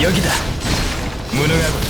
여기다. 무능하군.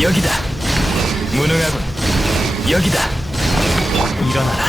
여기다. 무능하군. 여기다. 일어나라.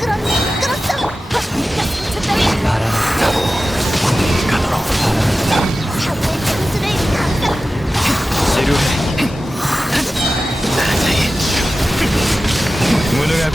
끌었네, 끌었어! 바람을 타고 가도록 사고의 창수를 감당! 지루해. 나자의 무능하군.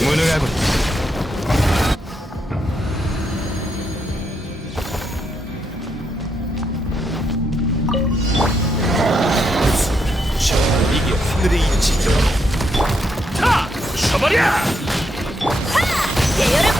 무능하군. 이게 하늘의 이치. 자, 쳐버려! 대여름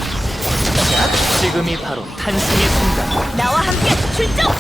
지금이 바로 탄생의 순간. 나와 함께 출정!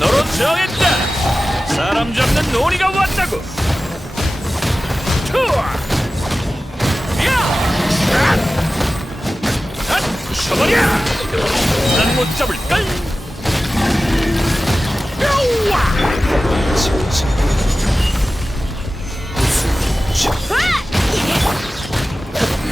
너로 정했다. 사람 잡는 놀이가 왔다고. 투어. 야! 샷! 샷! 쳐버려! 난 못 잡을 걸.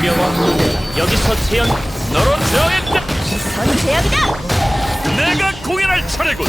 명왕 무대 여기서 태연 너로 정했다. 선제압이다! 내가 공연할 차례군.